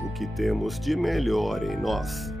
o que temos de melhor em nós.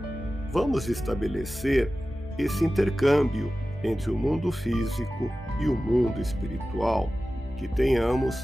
Vamos estabelecer esse intercâmbio entre o mundo físico e o mundo espiritual, que tenhamos,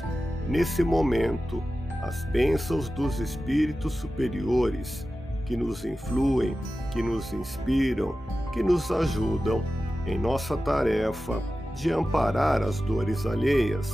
nesse momento, as bênçãos dos espíritos superiores que nos influem, que nos inspiram, que nos ajudam em nossa tarefa de amparar as dores alheias,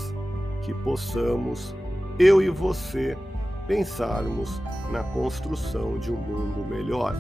que possamos, eu e você, pensarmos na construção de um mundo melhor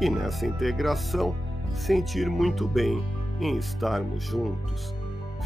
e nessa integração sentir muito bem em estarmos juntos.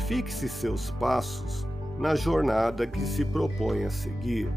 Fixe seus passos na jornada que se propõe a seguir.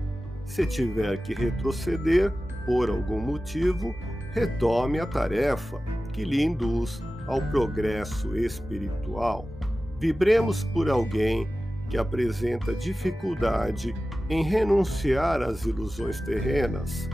Se tiver que retroceder por algum motivo, retome a tarefa que lhe induz ao progresso espiritual. Vibremos por alguém que apresenta dificuldade em renunciar às ilusões terrenas.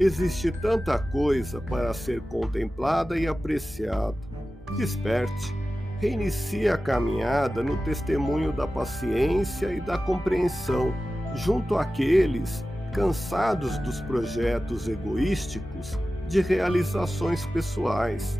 Existe tanta coisa para ser contemplada e apreciada Desperte, reinicie a caminhada no testemunho da paciência e da compreensão junto àqueles cansados dos projetos egoísticos de realizações pessoais.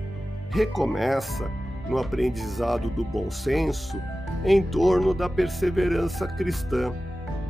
Recomeça no aprendizado do bom senso em torno da perseverança cristã.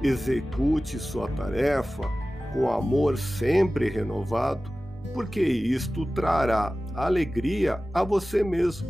Execute sua tarefa com amor sempre renovado, porque isto trará alegria a você mesmo.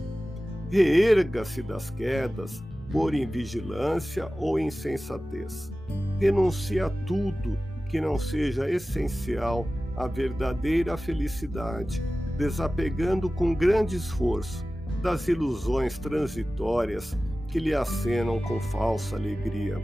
Reerga-se das quedas, por invigilância ou insensatez. Renuncie a tudo que não seja essencial à verdadeira felicidade, desapegando com grande esforço das ilusões transitórias que lhe acenam com falsa alegria.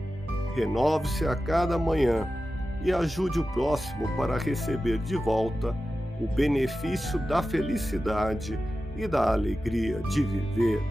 Renove-se a cada manhã e ajude o próximo para receber de volta o benefício da felicidade e da alegria de viver.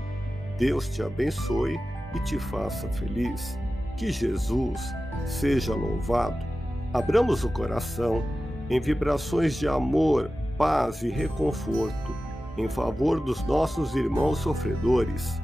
Deus te abençoe e te faça feliz. Que Jesus seja louvado. Abramos o coração em vibrações de amor, paz e reconforto em favor dos nossos irmãos sofredores,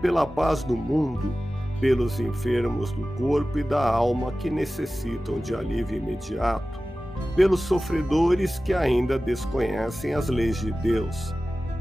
pela paz do mundo, pelos enfermos do corpo e da alma que necessitam de alívio imediato pelos sofredores que ainda desconhecem as leis de Deus,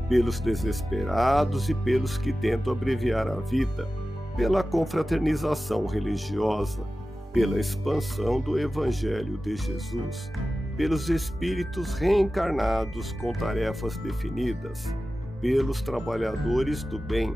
pelos desesperados e pelos que tentam abreviar a vida, pela confraternização religiosa, pela expansão do Evangelho de Jesus, pelos espíritos reencarnados com tarefas definidas, pelos trabalhadores do bem,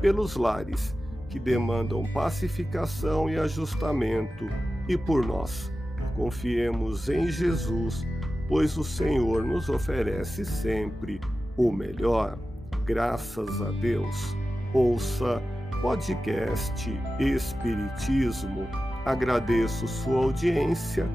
pelos lares que demandam pacificação e ajustamento, e por nós Confiemos em Jesus, pois o Senhor nos oferece sempre o melhor. Graças a Deus. Ouça podcast Espiritismo. Agradeço sua audiência.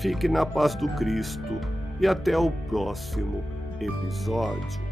Fique na paz do Cristo e até o próximo episódio.